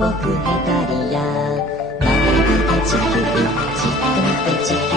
僕ヘタリアまた見て地球じっとして地球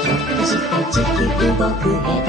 ひょっとして地球僕ヘタリア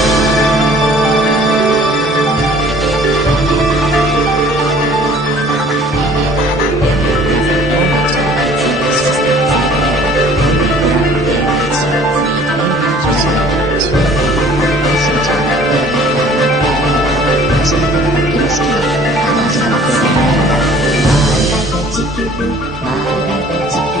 球丸書いて地球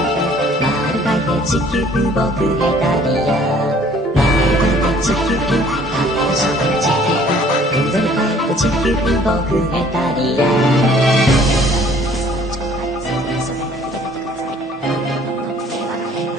丸書いて地球僕ヘタリア丸書いて地球発して地球ふんぞり返って地球僕ヘタリア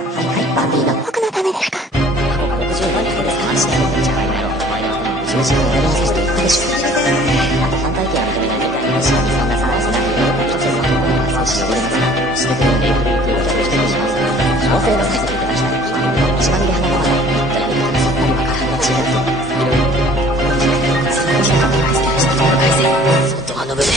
はいはいバンビーノ僕のためですか60倍ですかしてじゃあやろうお前の中心を選びなさいって言った。でしょあと反対形は認めないみたいにしかにそんな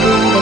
くす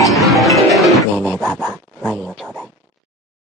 ねえねえばあば、ワインをちょうだい。